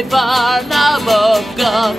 paper now both gone.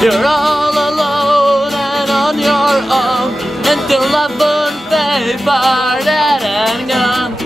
You're all alone and on your own and your love on paper dead and gone.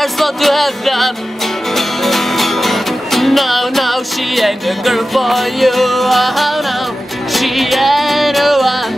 Cares what you have done? No, no, she ain't the girl for you. Oh no, she ain't the one.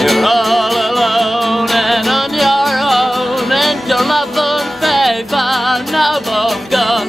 You're all alone and on your own, and your love on paper now both gone.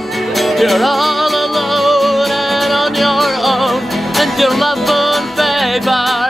You're all alone and on your own, and your love on paper dead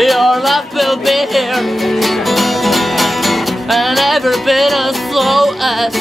your love will be here and never been as slow as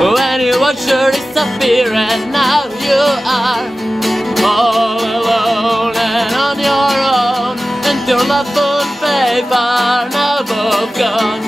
when you watch her disappear. And now you are all alone and on your own. And your love on paper now both gone.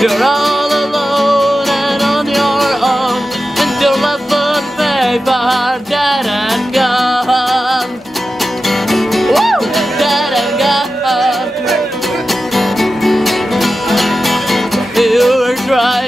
You're all alone and on your own. And your love on paper dead and gone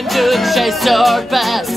trying to chase your past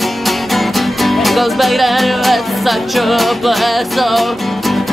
Cause back then you such a blast So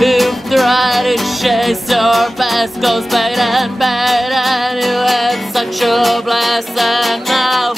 you've tried to chase your past Cause back back then you had such a blast And now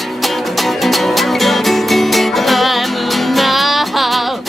And now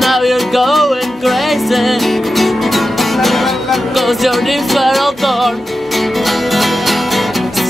Now you're going crazy Cause you're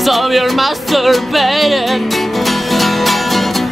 So you're masturbating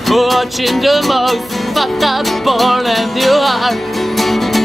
Watching the most fucked up porn And you are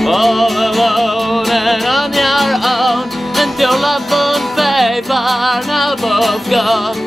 all alone and on your own. And your love on paper now both gone.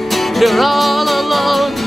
You're all alone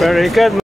Very good.